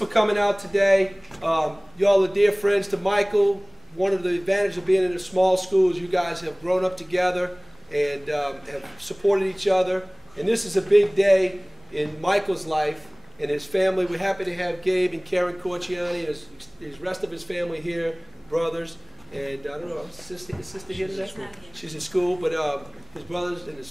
for coming out today. Um, y'all are dear friends to Michael. One of the advantages of being in a small school is you guys have grown up together and um, have supported each other. And this is a big day in Michael's life and his family. We're happy to have Gabe and Karen Corchiani and his, his rest of his family here, brothers. And I don't know, is sister, is sister here today? She's not here. She's in school, but um, his brothers and his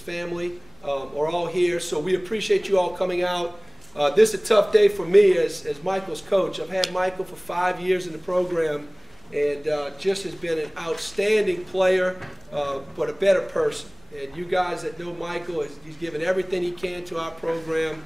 family um, are all here. So we appreciate you all coming out. Uh, this is a tough day for me as, as Michael's coach. I've had Michael for five years in the program and uh, just has been an outstanding player, uh, but a better person. And you guys that know Michael, he's- given everything he can to our program.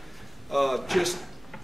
Uh, just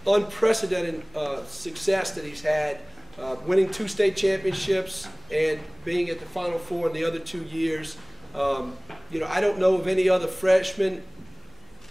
unprecedented uh, success that he's had, uh, winning two state championships and being at the Final Four in the other two years. Um, you know, I don't know of any other freshman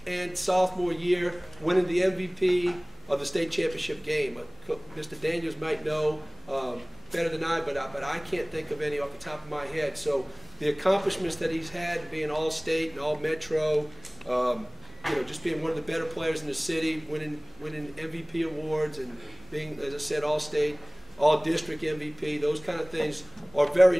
and sophomore year winning the MVP of the state championship game. Uh, Mr. Daniels might know um, better than I, but I, but I can't think of any off the top of my head. So the accomplishments that he's had, being all state and all metro, um, you know, just being one of the better players in the city, winning winning MVP awards and being, as I said, all state, all district MVP, those kind of things are very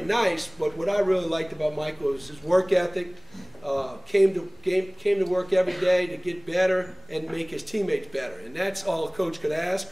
nice. But what I really liked about Michael is his work ethic. Uh, came to came, came to work every day to get better and make his teammates better, and that's all a coach could ask.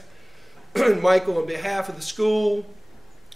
Michael, on behalf of the school,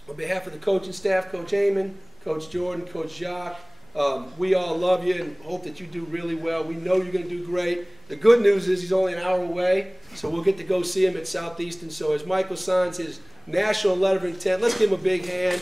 on behalf of the coaching staff, Coach Amon, Coach Jordan, Coach Jacques, um, we all love you and hope that you do really well. We know you're going to do great. The good news is he's only an hour away, so we'll get to go see him at Southeastern. So as Michael signs his national letter of intent, let's give him a big hand.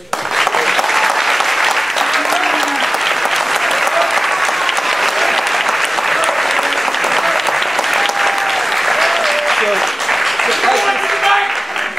So,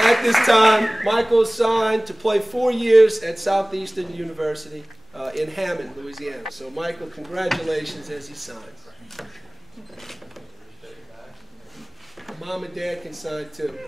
at this time, Michael is signed to play four years at Southeastern University uh, in Hammond, Louisiana. So, Michael, congratulations as he signs. Mom and Dad can sign too.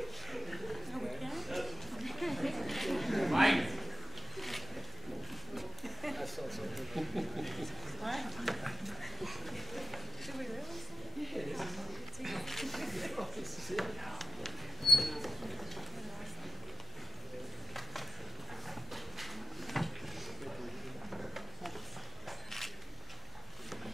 That's also-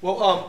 Well, um,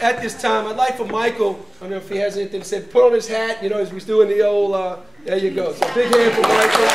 at this time, I'd like for Michael, I don't know if he has anything to say, put on his hat, you know, as he's doing the old, uh, there you go. So big hand for Michael.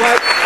Mike,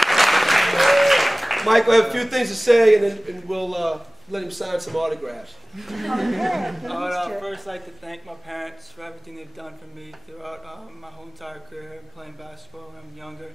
Michael, I have a few things to say, and then and we'll uh, let him sign some autographs. I would uh, first like to thank my parents for everything they've done for me throughout um, my whole entire career playing basketball when I'm younger,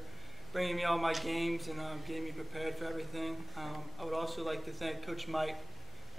bringing me all my games and um, getting me prepared for everything. Um, I would also like to thank Coach Mike.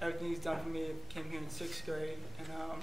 Everything he's done for me. I came here in sixth grade, and um,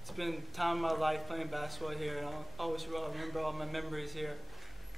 it's been time of my life playing basketball here, and I'll always will remember all my memories here.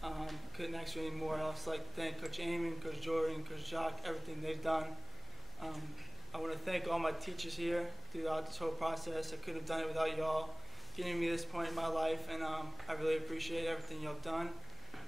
Um, couldn't ask for any more. I'd also like thank Coach Amon, Coach Jordan, and Coach Jacques, everything they've done. Um, I want to thank all my teachers here throughout this whole process. I couldn't have done it without y'all getting me this point in my life, and um, I really appreciate everything y'all done.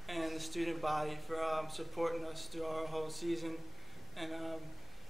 And the student body for um, supporting us through our whole season, and um,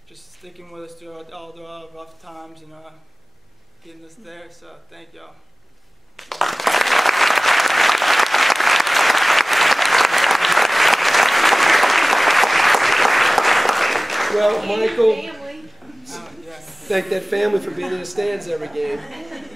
just sticking with us through all, the rough times and uh, getting us there. So thank y'all. Well, Michael, thank that family for being in the stands every game,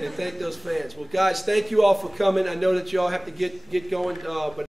and thank those fans. Well, guys, thank you all for coming. I know that you all have to get get going, uh, but.